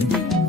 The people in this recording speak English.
Mm-hmm.